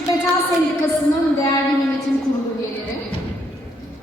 Türk Metal Sendikası'nın değerli yönetim kurulu üyeleri,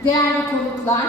değerli konuklar,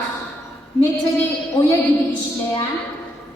metali oya gibi işleyen,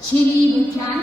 çeliği büken,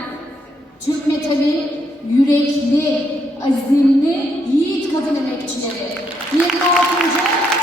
Türk metali yürekli, azimli, yiğit kadın emekçileri, 26.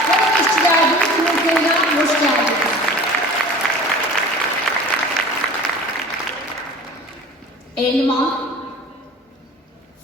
Kadın İşçiler Günü hoş geldiniz. Elma,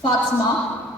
Fatma,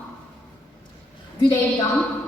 Gülevdan,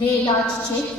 Leyla Çiçek,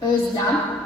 Özlem,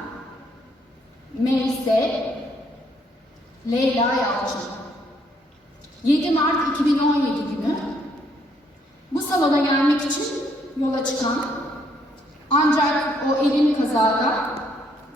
Meyse, Leyla Yalçın. 7 Mart 2017 günü bu salona gelmek için yola çıkan ancak o elin kazada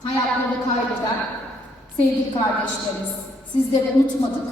hayatlarını kaybeden sevgili kardeşlerimiz. Sizleri unutmadık.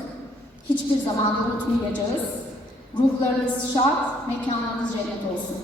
Hiçbir zaman unutmayacağız. Ruhlarınız şad, mekanınız cennet olsun.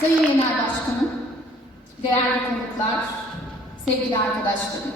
Sayın Genel Başkanım, değerli konuklar, sevgili arkadaşlarım.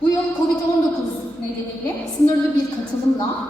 Bu yıl Covid-19 nedeniyle sınırlı bir katılımla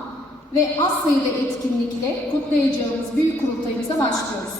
ve az sayıda etkinlikle kutlayacağımız büyük kurultayımıza başlıyoruz.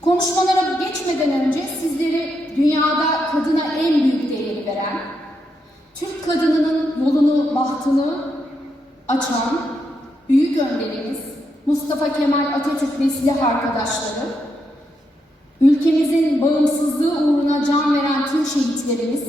Konuşmalara geçmeden önce sizleri dünyada kadına en büyük değeri veren, Kadınının yolunu, bahtını açan büyük önderimiz Mustafa Kemal Atatürk ve silah arkadaşları, ülkemizin bağımsızlığı uğruna can veren tüm şehitlerimiz,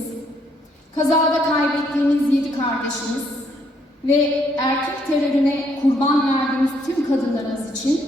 kazada kaybettiğimiz yedi kardeşimiz ve erkek terörüne kurban verdiğimiz tüm kadınlarımız için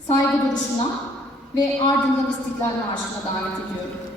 saygı duruşuna ve ardından İstiklal Marşı'na davet ediyorum.